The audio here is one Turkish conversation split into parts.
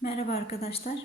Merhaba arkadaşlar.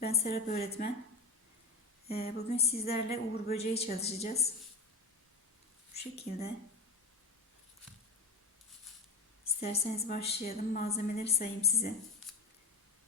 Ben Serap öğretmen. Ee, Bugün sizlerle uğur böceği çalışacağız. Bu şekilde. İsterseniz başlayalım. Malzemeleri sayayım size.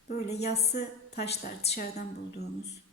Böyle yassı taşlar dışarıdan bulduğumuz.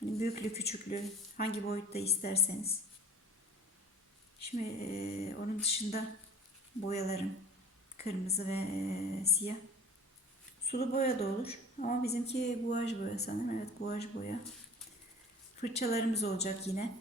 Hani büyüklü küçüklü hangi boyutta isterseniz. Şimdi e, onun dışında boyalarım kırmızı ve e, siyah. Sulu boya da olur. Ama bizimki guaj boya sanırım. Evet guaj boya. Fırçalarımız olacak yine.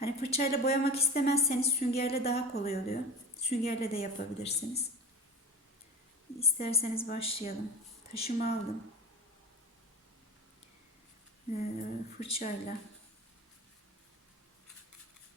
Hani fırçayla boyamak istemezseniz süngerle daha kolay oluyor. Süngerle de yapabilirsiniz. İsterseniz başlayalım. Taşımı aldım. Ee, fırçayla.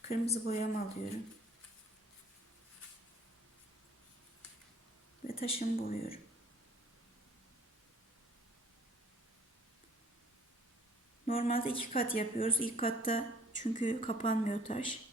Kırmızı boyamı alıyorum. Ve taşımı boyuyorum. Normalde iki kat yapıyoruz. İlk katta çünkü kapanmıyor taş.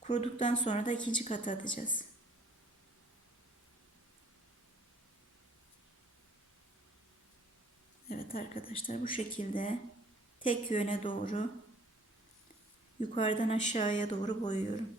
Kuruduktan sonra da ikinci kata atacağız. Evet arkadaşlar bu şekilde tek yöne doğru yukarıdan aşağıya doğru boyuyorum.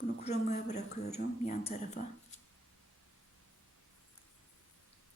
Bunu kurumaya bırakıyorum yan tarafa.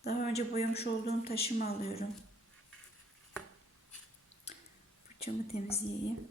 Daha önce boyamış olduğum taşımı alıyorum. Fırçamı temizleyeyim.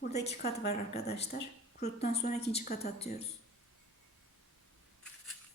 Burada iki kat var arkadaşlar. Kuruduktan sonra ikinci kat atıyoruz.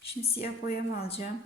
Şimdi siyah boyamı alacağım.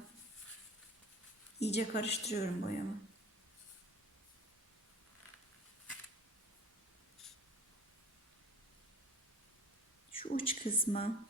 İyice karıştırıyorum boyamı. Şu uç kısma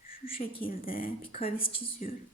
şu şekilde bir kavis çiziyorum.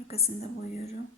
Arkasında boyuyorum.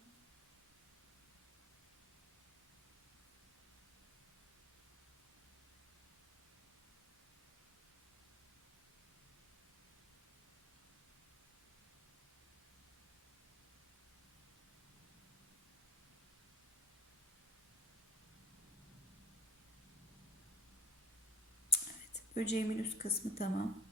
Böceğimin üst kısmı tamam.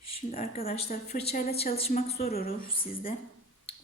Şimdi arkadaşlar fırçayla çalışmak zor olur sizde.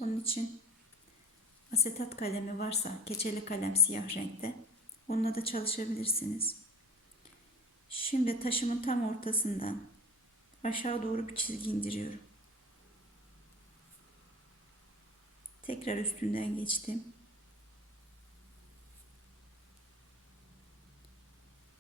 Onun için asetat kalemi varsa keçeli kalem siyah renkte onunla da çalışabilirsiniz. Şimdi taşımın tam ortasından aşağı doğru bir çizgi indiriyorum. Tekrar üstünden geçtim.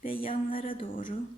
Ve yanlara doğru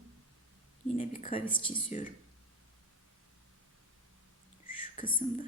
yine bir kavis çiziyorum. Şu kısımda.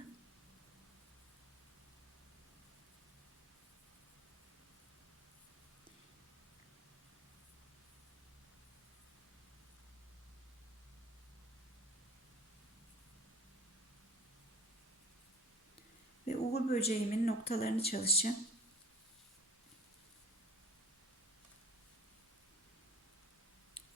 Ve uğur böceğimin noktalarını çalışacağım.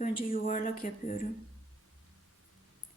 Önce yuvarlak yapıyorum.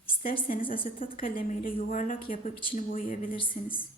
İsterseniz asetat kalemiyle yuvarlak yapıp içini boyayabilirsiniz.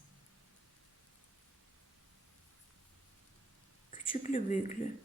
Küçüklü büyüklü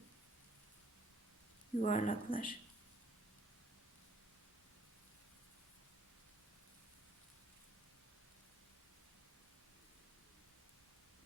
yuvarlaklar.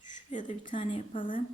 Şuraya da bir tane yapalım.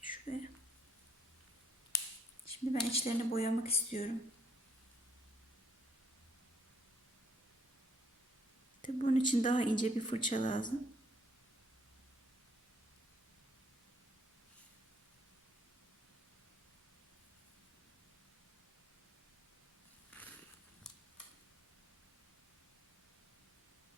Şuraya. Şimdi ben içlerini boyamak istiyorum. Tabi bunun için daha ince bir fırça lazım.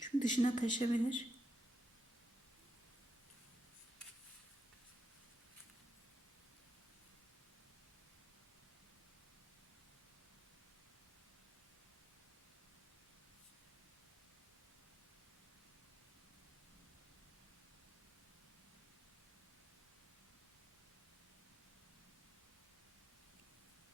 Şu dışına taşabilir.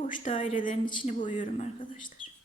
Boş dairelerin içini boyuyorum arkadaşlar.